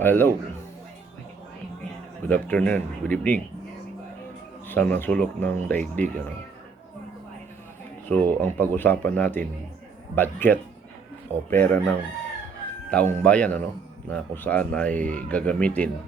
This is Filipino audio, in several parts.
Hello. Good afternoon. Good evening. Sa mga sulok ng daigdig. Ano? So, ang pag-usapan natin, budget o pera ng taong bayan ano na kung saan ay gagamitin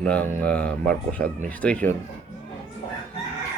ng ah, Marcos administration.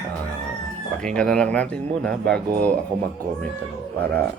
Ah, pakinggan na lang natin muna bago ako mag-comment ano, para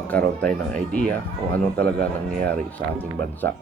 magkaroon tayo ng idea kung ano talaga nangyayari sa ating bansa.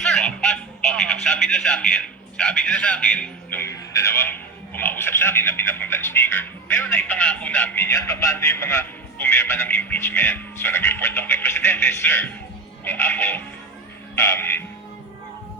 So, at, okay, ang sabi nila sa akin, sabi nila sa akin, nung dalawang kumausap sa akin na pinapunta ni speaker, pero naipangako namin yan, paano yung mga pumirma ng impeachment. So, nag-report ako kay Presidente, Sir, kung ako, um,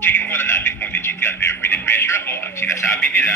checkin muna natin kung legit yan. Pero pinipressure ako, ang sinasabi nila,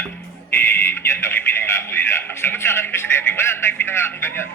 eh, yan daw yung pinangako nila. Ang sagot sa akin, Presidente, wala tayong pinangako ganyan.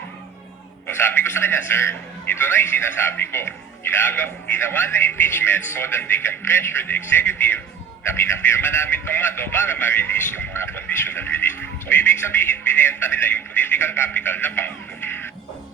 So sabi ko sa kanya, sir, ito na yung sinasabi ko. Ginaga, ginawa na impeachment so that they can pressure the executive na pinapirma namin itong mga to para ma-release yung mga conditional release. So ibig sabihin, binenta nila yung political capital na Pangulo.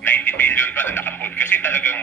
90 billion pa na nakahold kasi talagang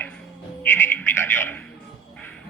iniigpitan yun.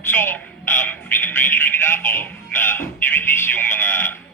So, um, pinipressure nila ako na i-release yung mga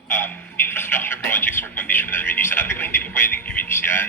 um, infrastructure projects for conditional release. Sabi ko, hindi ko pwedeng i-release yan.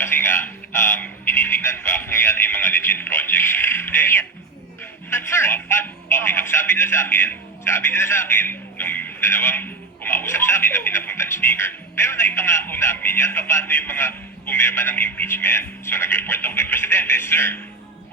Kasi nga, um, tinitignan pa kung yan ay mga legit sabi nila sa akin, sabi nila sa akin, nung dalawang kumausap sa akin na pinapunta ng speaker, pero naipangako namin yan, paano yung mga pumirma ng impeachment. So nag-report ako kay Presidente, Sir,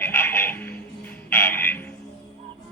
kung ako, um,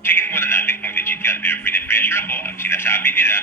checkin muna natin kung legit yan. Pero pinipressure ako, ang sinasabi nila,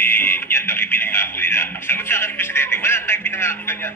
eh, yan daw yung pinangako nila. Ang sagot sa akin, Presidente, wala tayong pinangako ganyan.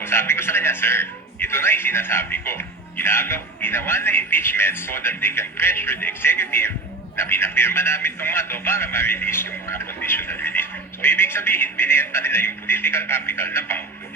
So sabi ko sa kanya, sir, ito na yung sinasabi ko. Ginaga, ginawa na impeachment so that they can pressure the executive na pinapirma namin itong mga to para ma-release yung mga conditional release. So ibig sabihin, binenta nila yung political capital ng Pangulo.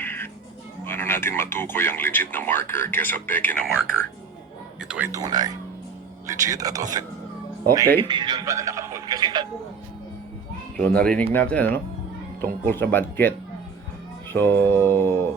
Paano natin matukoy ang legit na marker kesa peke na marker? Ito ay tunay. Legit at authentic. Okay. 90 billion pa na nakapold kasi So narinig natin ano tungkol sa budget. So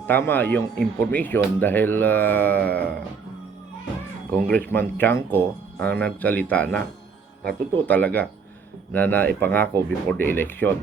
tama yung information dahil ah, Congressman Chanco ang nagsalita na. Natuto talaga na naipangako before the election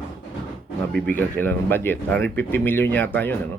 na bibigyan sila ng budget. 150 million yata yun ano.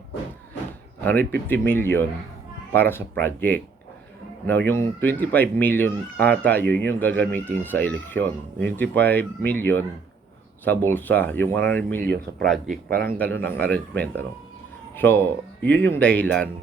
150 million para sa project. Now, yung 25 million ata, yun yung gagamitin sa eleksyon. 25 million sa bulsa, yung 100 million sa project. Parang ganun ang arrangement, ano. So, yun yung dahilan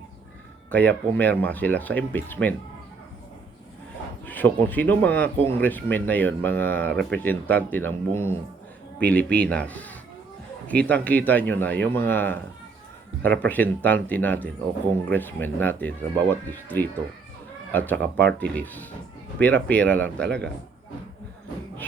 kaya pumerma sila sa impeachment. So, kung sino mga congressmen na yun, mga representante ng buong Pilipinas, kitang-kita nyo na yung mga representante natin o congressmen natin sa bawat distrito at saka party list. Pera-pera lang talaga.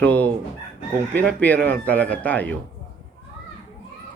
So, kung pera-pera lang talaga tayo,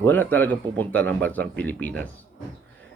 wala talaga pupunta ng bansang Pilipinas.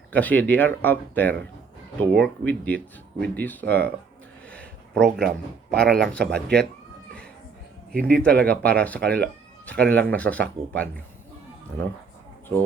Kasi they are out there to work with it, with this uh, program para lang sa budget. Hindi talaga para sa kanila sa kanilang nasasakupan. Ano? So,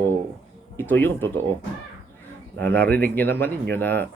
ito yung totoo. Na narinig niyo naman ninyo na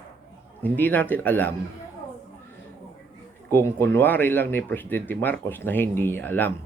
hindi natin alam kung kunwari lang ni Presidente Marcos na hindi niya alam.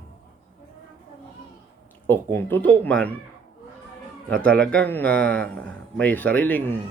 O kung totoo man na talagang ah, may sariling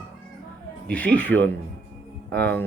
decision ang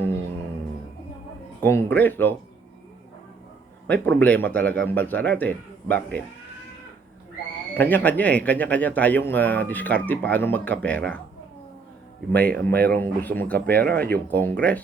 Kongreso, may problema talaga ang bansa natin. Bakit? Kanya-kanya eh, kanya-kanya tayong ah, diskarte paano magkapera. May mayroong gusto magkapera, yung Congress.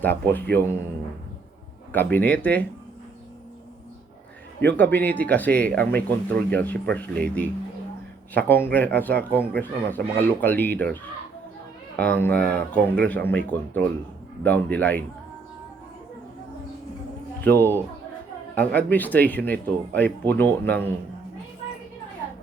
Tapos yung kabinete. Yung kabinete kasi ang may control diyan si First Lady. Sa Congress ah, sa Congress naman sa mga local leaders ang Congress ang may control down the line. So, ang administration nito ay puno ng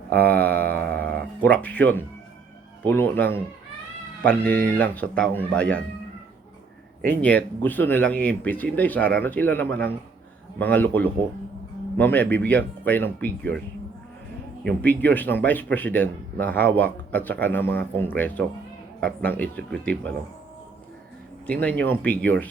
ah, korupsyon, puno ng paninilang sa taong bayan. And yet, gusto nilang i-impeach Inday Sara na sila naman ang mga loko-loko. Mamaya, bibigyan ko kayo ng figures. yung figures ng Vice President na hawak at saka ng mga kongreso at ng executive ano. Tingnan niyo ang figures.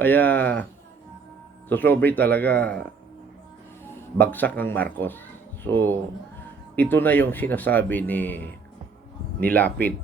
Kaya sosobre talaga bagsak ang Marcos. So ito na yung sinasabi ni ni Lapid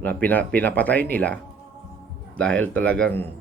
na pina, pinapatay nila dahil talagang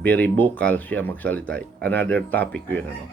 very vocal siya magsalita. Another topic yun ano.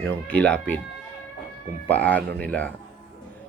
Yung kilapid kung paano nila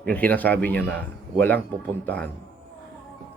yung sinasabi niya na walang pupuntahan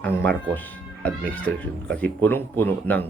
ang Marcos administration kasi punong-puno ng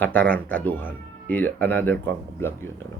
katarantaduhan. Another kong vlog yun. Ano?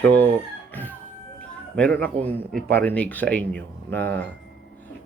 So, meron akong iparinig sa inyo na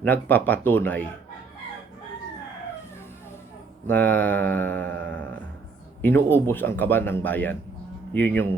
nagpapatunay na inuubos ang kaban ng bayan. Yun yung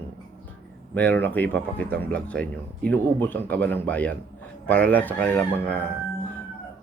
meron ako ipapakitang vlog sa inyo. Inuubos ang kaban ng bayan para lang sa kanilang mga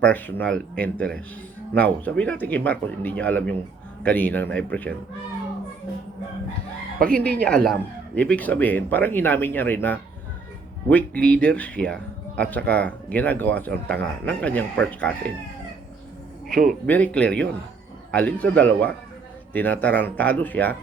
personal interest. Now, sabihin natin kay Marcos, hindi niya alam yung kaninang na-present. Pag hindi niya alam, ibig sabihin, parang inamin niya rin na weak leader siya at saka ginagawa siyang tanga ng kanyang first cousin. So, very clear yun. Alin sa dalawa, tinatarantado siya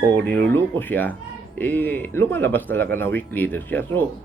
o niluluko siya, eh, lumalabas talaga na weak leader siya. So,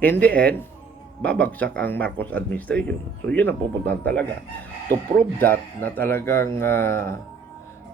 in the end, babagsak ang Marcos administration. So, yun ang pupuntahan talaga. To prove that na talagang ah,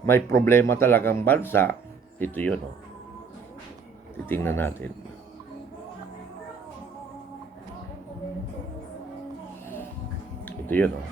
may problema talagang bansa, ito yun, oh. Titingnan natin. Ito yun, oh.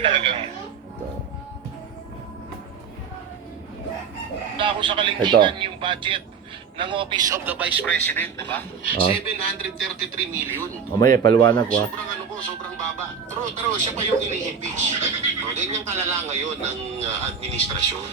Talagang Ito. Wala ako sa kaligtigan yung budget ng Office of the Vice President, di ba? 733 million. Mamaya, paliwanag ko, ah. Sobrang ano po, sobrang baba. Pero, pero siya pa yung ini-impeach. O, ganyan kalala ngayon ng uh, administrasyon.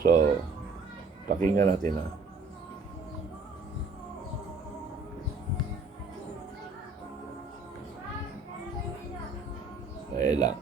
So, pakinggan natin ha. Lang.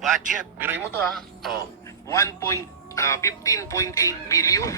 Budget, biroy mo to ha. Oh, 1 point, ah, 15.8 billion.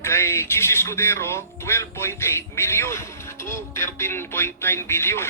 Kay Jesus Escudero, 12.8 billion to 13.9 billion.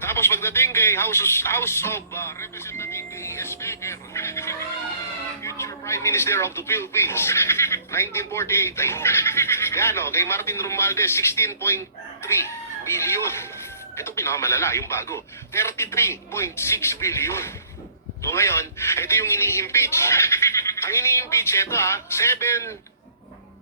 Tapos pagdating kay House of, House of ah, Representative kay Speaker, future Prime Minister of the Philippines, 1948. Ay, yan o, kay Martin Romualdez, 16.3 billion. Ito pinakamalala, yung bago. 33.6 billion. So ngayon, ito yung ini-impeach. Ang ini-impeach, ito ha, 7,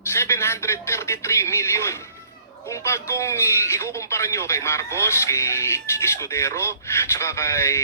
733 million. Kung pag kung ikukumpara nyo kay Marcos, kay Escudero, saka kay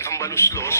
Tambaluslos,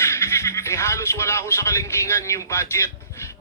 eh halos wala ko sa kalingkingan yung budget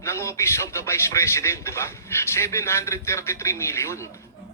ng Office of the Vice President, di ba? 733 million.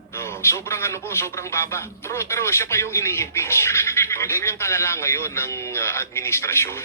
No, sobrang ano po, sobrang baba. Pero, pero siya pa yung ini-impeach. O, ganyan kalala ngayon ng uh, administrasyon.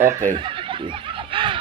Okay.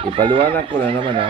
Ipaliwanag ko na naman ha.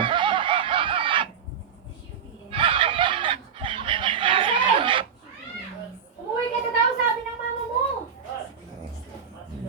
Umuwi ka na daw, sabi ng mama mo.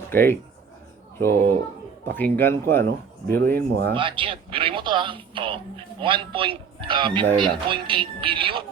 Okay. So, pakinggan ko ano. Biruin mo ha. Budget, biroy mo to ha. Oh, 1 point, uh, Dahil lang. 15.8 billion.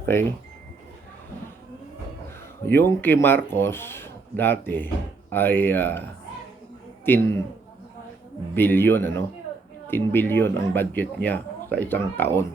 Okay. Yung kay Marcos dati ay ah, 10 billion ano? 10 billion ang budget niya sa isang taon.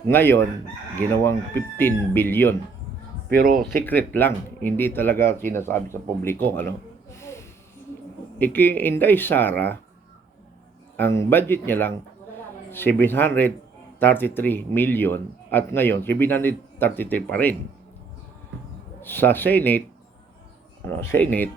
Ngayon, ginawang 15 billion. Pero secret lang, hindi talaga sinasabi sa publiko, ano? Iki Inday Sara, ang budget niya lang 733 million at ngayon 733 pa rin. Sa Senate, ano, Senate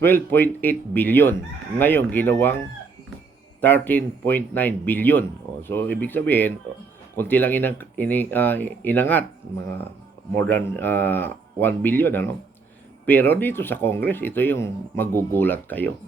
12.8 billion. Ngayon ginawang 13.9 billion. So ibig sabihin, kunti lang inang, ini, ah, inangat mga more than ah, 1 billion ano. Pero dito sa Congress, ito yung magugulat kayo.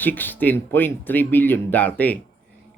16.3 billion dati.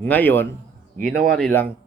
Ngayon, ginawa nilang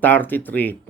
33.6,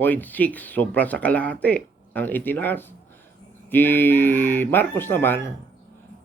sobra sa kalahati ang itinaas. Ki Marcos naman,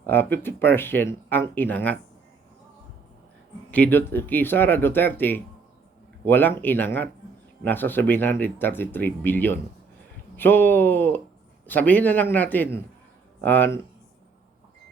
ah, 50% ang inangat. Ki, Dut- ki Sara Duterte, walang inangat. Nasa 733 billion. So, sabihin na lang natin, ah,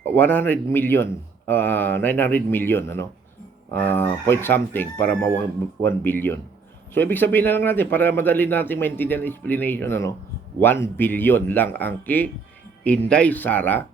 100 million, ah, 900 million, ano? Ah, point something para ma 1 billion. So, ibig sabihin na lang natin, para madali natin maintindihan explanation, ano? 1 billion lang ang kay Inday Sara,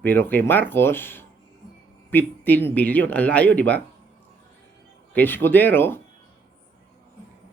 pero kay Marcos, 15 billion. Ang layo, di ba? Kay Escudero,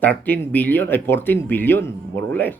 13 billion, ay 14 billion, more or less.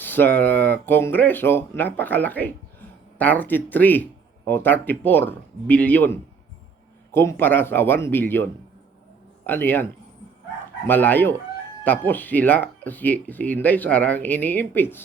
Sa Kongreso, napakalaki. 33 o 34 billion kumpara sa 1 billion. Ano yan? Malayo. Tapos sila, si, si Inday Sara ang ini-impeach.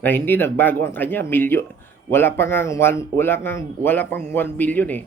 Na hindi nagbago ang kanya, milyon. Wala pang ang one, wala kang wala pang 1 billion eh.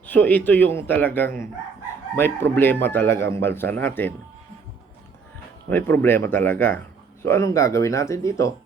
So ito yung talagang may problema talaga ang bansa natin. May problema talaga. So anong gagawin natin dito?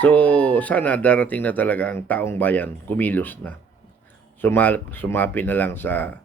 So sana darating na talaga ang taong bayan kumilos na. Sumal sumapi na lang sa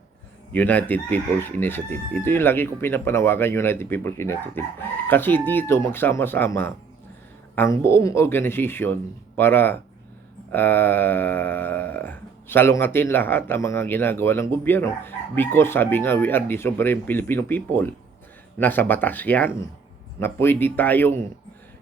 United People's Initiative. Ito yung lagi ko pinapanawagan, United People's Initiative. Kasi dito magsama-sama ang buong organization para ah, salungatin lahat ang mga ginagawa ng gobyerno because sabi nga we are the sovereign Filipino people nasa batas yan na pwede tayong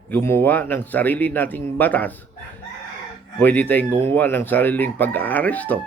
gumawa ng sarili nating batas. Pwede tayong gumawa ng sariling pag-aaresto.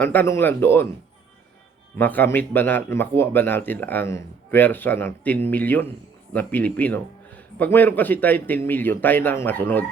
Ang tanong lang doon makamit ba na, makuha ba natin ang pwersa ng 10 million na Pilipino? Pag mayroon kasi tayo 10 million tayo na ang masunod.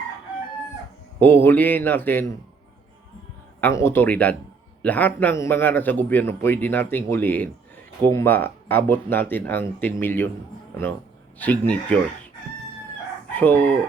Huhulihin natin ang otoridad. Lahat ng mga nasa gobyerno pwede nating hulihin kung maabot natin ang 10 million ano, signatures. So,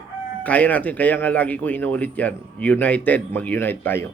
kaya natin, kaya nga lagi ko inuulit yan, united, mag-unite tayo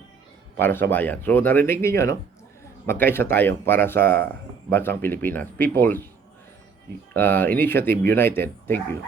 para sa bayan. So, narinig ninyo, no? Magkaisa tayo para sa bansang Pilipinas. People's uh, Initiative United. Thank you.